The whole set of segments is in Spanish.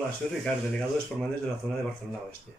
Hola, soy Ricardo, delegado de Sportmanes de la zona de Barcelona Oeste.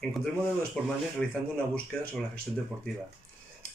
Encontré el modelo de Sportmanes realizando una búsqueda sobre la gestión deportiva.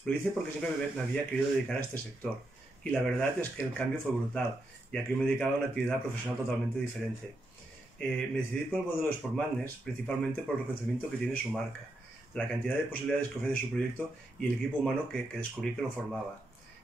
Lo hice porque siempre me había querido dedicar a este sector y la verdad es que el cambio fue brutal, ya que yo me dedicaba a una actividad profesional totalmente diferente. Eh, me decidí por el modelo de Sportmanes principalmente por el reconocimiento que tiene su marca, la cantidad de posibilidades que ofrece su proyecto y el equipo humano que, descubrí que lo formaba.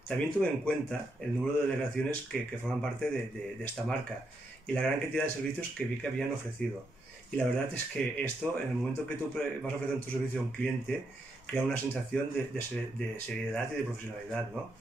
También tuve en cuenta el número de delegaciones que, forman parte de, esta marca y la gran cantidad de servicios que vi que habían ofrecido. Y la verdad es que esto, en el momento que tú vas a ofrecer tu servicio a un cliente, crea una sensación de, seriedad y de profesionalidad, ¿no?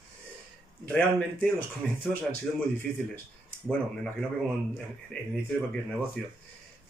Realmente los comienzos han sido muy difíciles. Bueno, me imagino que como en, el inicio de cualquier negocio.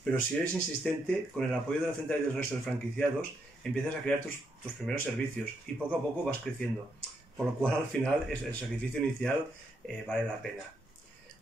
Pero si eres insistente, con el apoyo de la central y del resto de franquiciados, empiezas a crear tus primeros servicios y poco a poco vas creciendo. Por lo cual, al final, el sacrificio inicial eh, vale la pena.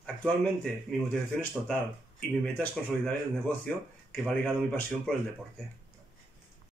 Actualmente mi motivación es total y mi meta es consolidar el negocio que va ligado a mi pasión por el deporte.